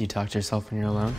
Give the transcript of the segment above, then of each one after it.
Do you talk to yourself when you're alone?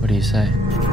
What do you say?